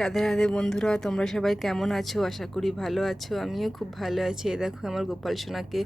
রাধে রাধে বন্ধুরা, তোমরা সবাই কেমন আছো? আশা করি ভালো আছো। আমিও খুব ভালো আছি। এ দেখো, আমার গোপাল সোনাকে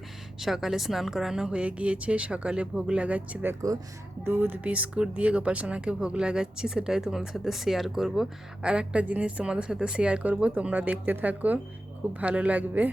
সকালে স্নান করানো হয়ে গিয়েছে। সকালে ভোগ লাগাচ্ছি, দেখো, দুধ, বিস্কুট দিয়ে গোপাল সোনাকে ভোগ লাগাচ্ছি, সেটাই তোমাদের সাথে শেয়ার করব। আর একটা জিনিস তোমাদের সাথে শেয়ার করব, তোমরা দেখতে থাকো, খুব ভালো লাগবে।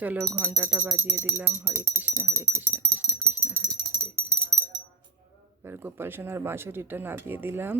চলো ঘন্টাটা বাজিয়ে দিলাম। হরে কৃষ্ণ হরে কৃষ্ণ কৃষ্ণ কৃষ্ণ, হরে এবার গোপাল সোনার বাঁশরিটা নামিয়ে দিলাম।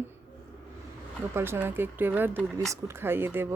গোপাল সোনাকে একটু এবার দুধ বিস্কুট খাইয়ে দেব।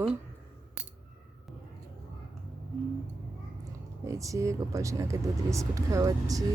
এই যে গোপাল সোনাকে দুধ বিস্কুট খাওয়াচ্ছি।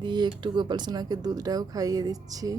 দিয়ে একটু গোপাল সোনাকে দুধটাও খাইয়ে দিচ্ছি।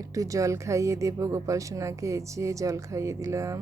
একটু জল খাইয়ে দেবো গোপাল সোনাকে যে জল খাইয়ে দিলাম।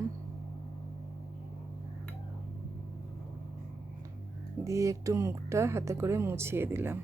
দিয়ে একটু মুখটা হাতে করে মুছিয়ে দিলাম।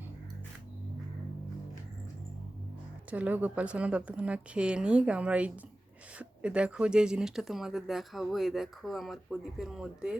চলো, গোপাল সোনা ততক্ষণ খেয়ে নিক। আমরা এই দেখো যে জিনিসটা তোমাদের দেখাবো এই দেখো আমার প্রদীপের মধ্যে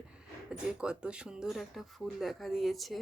যে কত সুন্দর একটা ফুল দেখা দিয়েছে।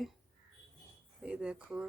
এই দেখো।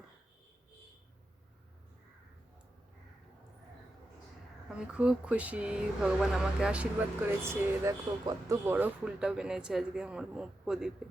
আমি খুব খুশি, ভগবান আমাকে আশীর্বাদ করেছে। দেখো, কত বড় ফুলটা বেনেছে আজকে আমার মুখ প্রদীপে।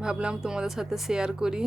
ভাবলাম তোমাদের সাথে শেয়ার করি।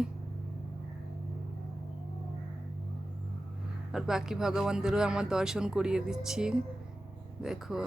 আর বাকি ভগবানদেরও আমার দর্শন করিয়ে দিচ্ছি। দেখো,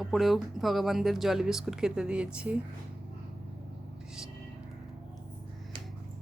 ওপরেও ভগবানদের জল বিস্কুট খেতে দিয়েছি।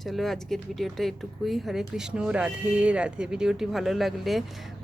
চলো আজকের ভিডিওটা এটুকুই। হরে কৃষ্ণ, রাধে রাধে। ভিডিওটি ভালো লাগলে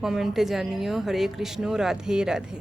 কমেন্টে জানিও। হরে কৃষ্ণ, রাধে রাধে।